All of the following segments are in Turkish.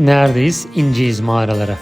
Neredeyiz? İnceyiz mağaraları.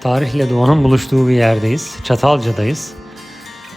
Tarihle doğanın buluştuğu bir yerdeyiz. Çatalca'dayız.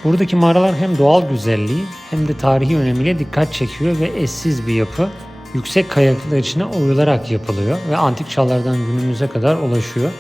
Buradaki mağaralar hem doğal güzelliği hem de tarihi önemiyle dikkat çekiyor ve eşsiz bir yapı. Yüksek kayalıklar içine oyularak yapılıyor ve antik çağlardan günümüze kadar ulaşıyor.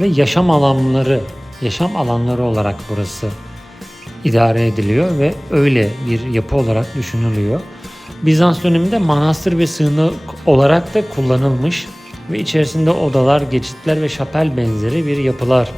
Ve yaşam alanları, yaşam alanları olarak burası idare ediliyor ve öyle bir yapı olarak düşünülüyor. Bizans döneminde manastır ve sığınak olarak da kullanılmış ve içerisinde odalar, geçitler ve şapel benzeri bir yapılar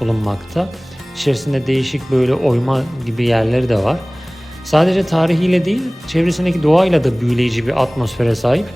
bulunmakta. İçerisinde değişik böyle oyma gibi yerleri de var. Sadece tarihiyle değil, çevresindeki doğayla da büyüleyici bir atmosfere sahip.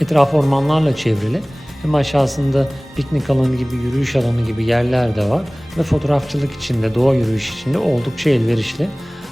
Etrafı ormanlarla çevrili. Hem aşağısında piknik alanı gibi, yürüyüş alanı gibi yerler de var. Ve fotoğrafçılık için de, doğa yürüyüş için de oldukça elverişli.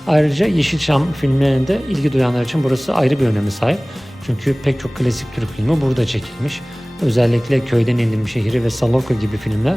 Ayrıca Yeşilçam filmlerine de ilgi duyanlar için burası ayrı bir önemi sahip. Çünkü pek çok klasik Türk filmi burada çekilmiş. Özellikle Köyden İndim Şehri ve Saloka gibi filmler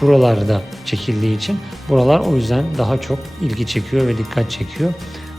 buralarda çekildiği için buralar o yüzden daha çok ilgi çekiyor ve dikkat çekiyor.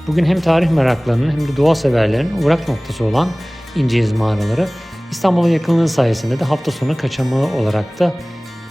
Bugün hem tarih meraklarının hem de doğa severlerin uğrak noktası olan İnceyiz mağaraları İstanbul'a yakınlığı sayesinde de hafta sonu kaçamağı olarak da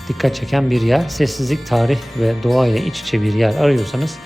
dikkat çeken bir yer. Sessizlik, tarih ve doğa ile iç içe bir yer arıyorsanız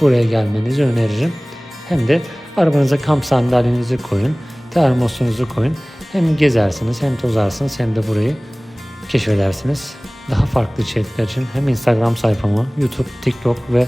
buraya gelmenizi öneririm. Hem de arabanıza kamp sandalyenizi koyun, termosunuzu koyun. Hem gezersiniz hem tozarsınız hem de burayı keşfedersiniz. Daha farklı içerikler için hem Instagram sayfamı, YouTube, TikTok ve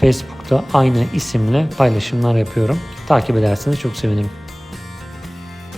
Facebook'ta aynı isimle paylaşımlar yapıyorum. Takip ederseniz çok sevinirim.